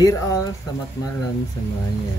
Dear all, selamat malam semuanya.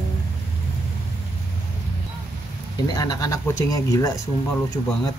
Ini anak-anak kucingnya gila, sumpah lucu banget.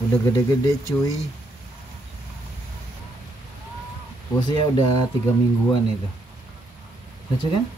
Udah gede-gede cuy. Usia udah tiga mingguan itu. Lucu kan?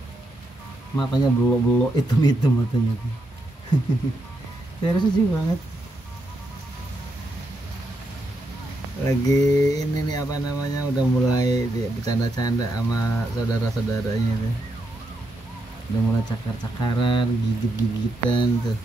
Matanya belok-belok hitam-hitam matanya. Serius lucu banget. Lagi ini nih apa namanya udah mulai bercanda-canda sama saudara-saudaranya tuh udah mulai cakar-cakaran gigit-gigitan tuh.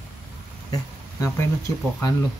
Eh ngapain lu cipokan lu?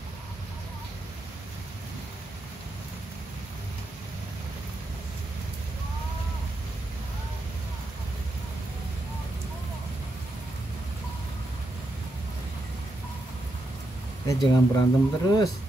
Eh jangan berantem terus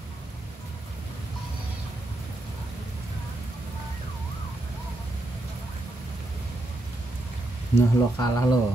Nah lo kalah lo.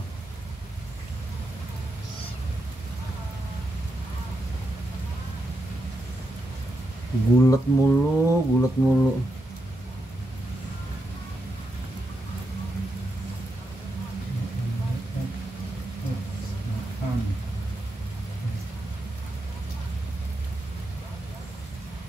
Gulet mulu, gulet mulu.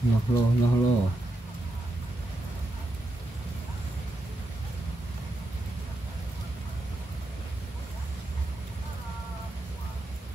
Nah lo, nah lo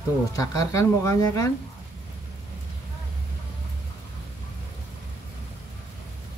Tuh, cakar kan mukanya kan?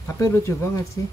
Tapi lucu banget sih.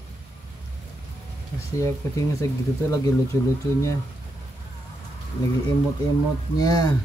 Kasih kucing segitu tuh lagi lucu-lucunya. Lagi imut-imutnya.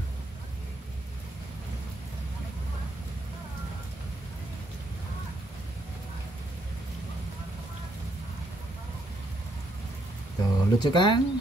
Tuh, lucu kan?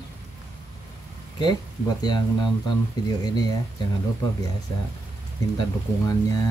Oke, buat yang nonton video ini ya, jangan lupa biasa minta dukungannya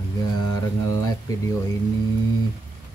agar nge-like video ini,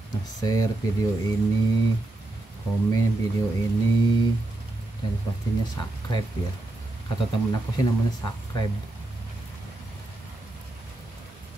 nge-share video ini, komen video ini, dan pastinya subscribe ya. Kata temen aku sih namanya subscribe.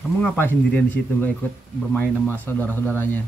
Kamu ngapain sendirian di situ nggak ikut bermain sama saudara-saudaranya?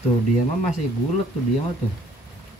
Tuh dia mah masih gulet tuh dia mah tuh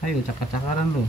ayo cakar-cakaran lo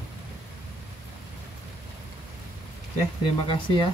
oke terima kasih ya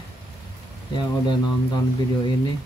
yang udah nonton video ini.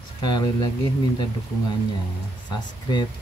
Sekali lagi minta dukungannya subscribe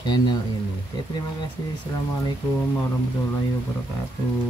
channel ini. Oke terima kasih. Assalamualaikum warahmatullahi wabarakatuh